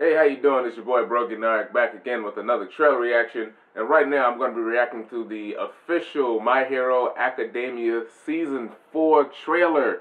Hey, how you doing? It's your boy Brogi Naric back again with another trailer reaction. And right now I'm going to be reacting to the official My Hero Academia Season 4 trailer.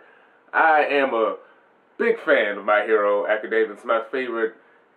I am a big fan of My Hero Academia. It's my favorite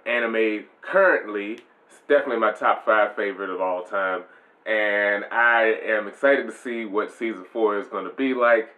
anime currently. It's definitely my top 5 favorite of all time. And I am excited to see what Season 4 is going to be like.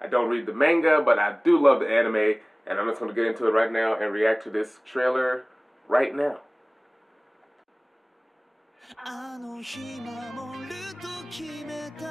I don't read the manga, but I do love the anime. And I'm just going to get into it right now and react to this trailer right now. あの日守ると決めた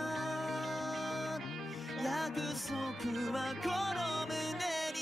約束はこの胸に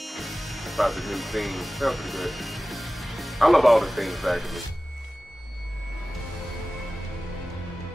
About the new theme. Sounds pretty good. I love all the themes actually.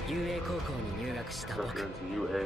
遊泳高校に入学した僕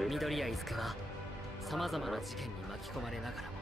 緑谷伊豆はさまざまな事件に巻き込まれながらも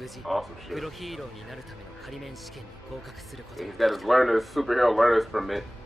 無事プロヒーローになるための仮免試験に合格することが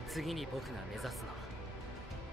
次に僕が目指すのは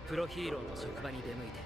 プロヒーローの職場に出向いて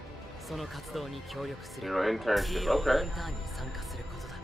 その活動に協力するヒーローインターンに参加することだ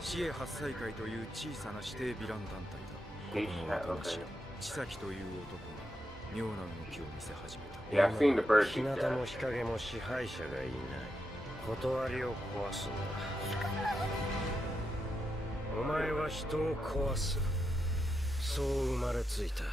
市営八歳会という小さな指定ヴィラン団体だ僕の私千崎という男が妙な動きを見せ始めた Yeah, I've seen the bird 日向も日陰も支配者がいない 断りを壊すんだお前は人を壊す。そう生まれついた。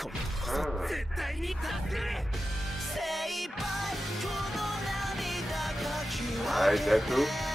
今度こそ絶対に助ける精一杯この涙がきはい、ジャッ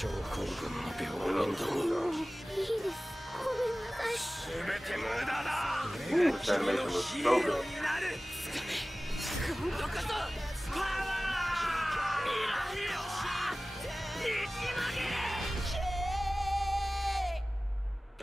症候群の病人どもいいですごめんなさい全て無駄だ俺が君のヒーローになるつかめ今度こそパワー未来はねじ曲げ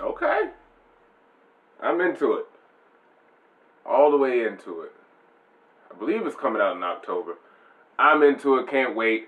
Okay. I'm into it. All the way into it. I believe it's coming out in October. I'm into it. Can't wait.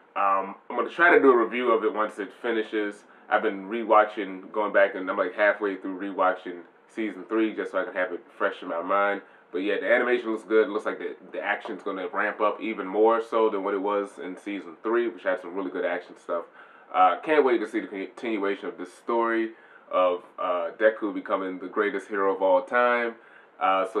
Um, I'm gonna try to do a review of it once it finishes. I've been rewatching, going back, and I'm like halfway through rewatching season three just so I can have it fresh in my mind. But yeah, the animation looks good. It looks like the, the action's going to ramp up even more so than what it was in season three, which had some really good action stuff. Uh, can't wait to see the continuation of this story of uh, Deku becoming the greatest hero of all time. Uh, so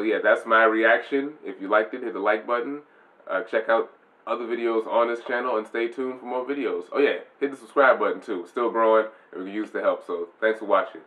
yeah, that's my reaction. If you liked it, hit the like button. Uh, check out other videos on this channel and stay tuned for more videos. Oh yeah, hit the subscribe button too. Still growing and we can use the help. So thanks for watching.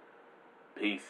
Peace.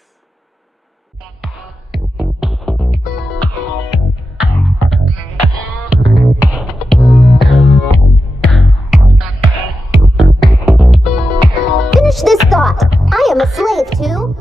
Finish this thought. I am a slave to...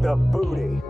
The booty.